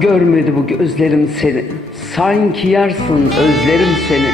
Görmedi bu gözlerim seni. Sanki yarsın özlerim seni.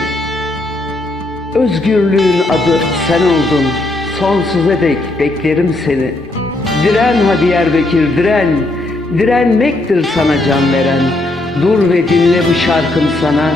Özgürlüğün adı sen oldun. Sonsuza dek beklerim seni. Diren ha Diyarbakır diren. Direnmektir sana can veren. Dur ve dinle bu şarkım sana.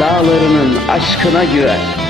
Dağlarının aşkına güven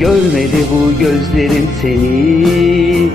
Görmedi bu gözlerim seni.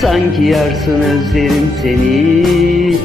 Sanki yarsın özlerim seni.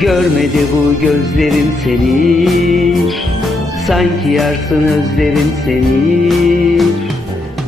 Görmedi bu gözlerim seni. Sanki yarsın özlerim seni.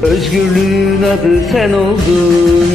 Özgürlüğün adı sen oldun.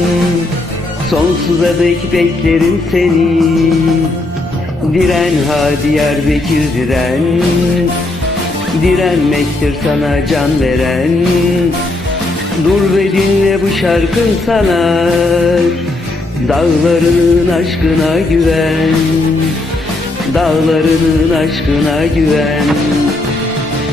Sonsuza dek beklerim seni. Diren ha Diyarbakır diren Direnmektir sana can veren. Dur ve dinle bu şarkın sana. Dağlarının aşkına güven. Dağlarının aşkına güven.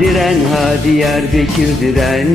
Diren ha Diyarbakır diren.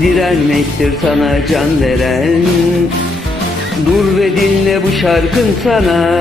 Direnmektir sana can veren. Dur ve dinle bu şarkın sana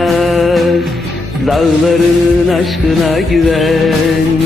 Dağlarının aşkına güven.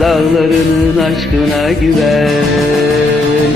Dağlarının aşkına güven.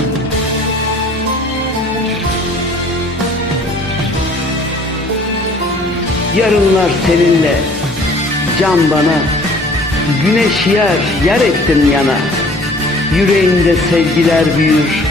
Yarınlar seninle. Can bana. Güneş yer yer ettin yana. Yüreğinde sevgiler büyür.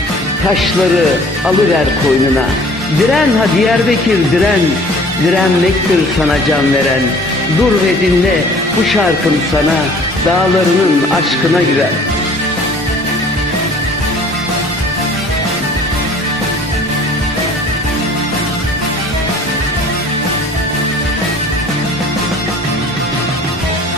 Taşları alıver koynuna. Diren ha Diyarbakır diren. Direnmektir sana can veren Dur ve dinle bu şarkım sana Dağlarının aşkına güven.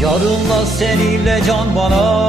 Yarınla seninle can bana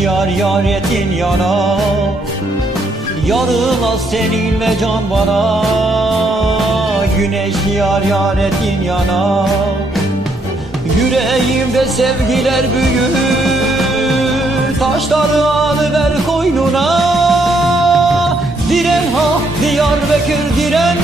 yar yar etin yana. Yarınla seninle can bana. Güneş yar yar etin yana. Yüreğimde sevgiler büyür. Taşları alıver koynuna. Diren ha Diyarbakır diren.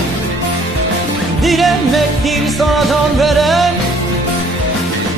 Direnmektir sana can veren.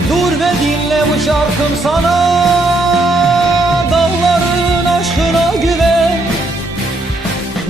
Dur ve dinle bu şarkım sana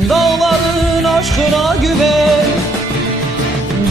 Dağların aşkına güven.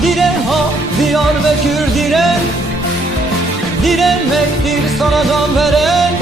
Diren ha Diyarbakır diren Direnmektir sana can veren.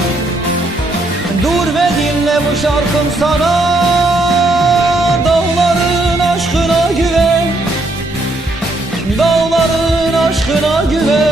Dur ve dinle bu şarkım sana. Dağların aşkına güven. Dağların aşkına güven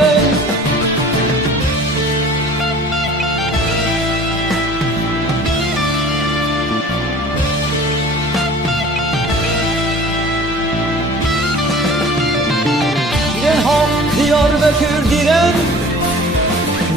Diyarbakır diren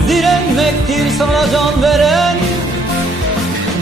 Direnmektir sana can veren.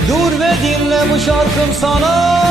Dur ve dinle bu şarkım sana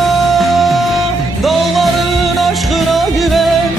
Dağların aşkına güven.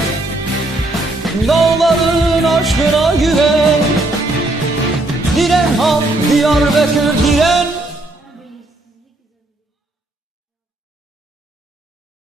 Dağların aşkına güven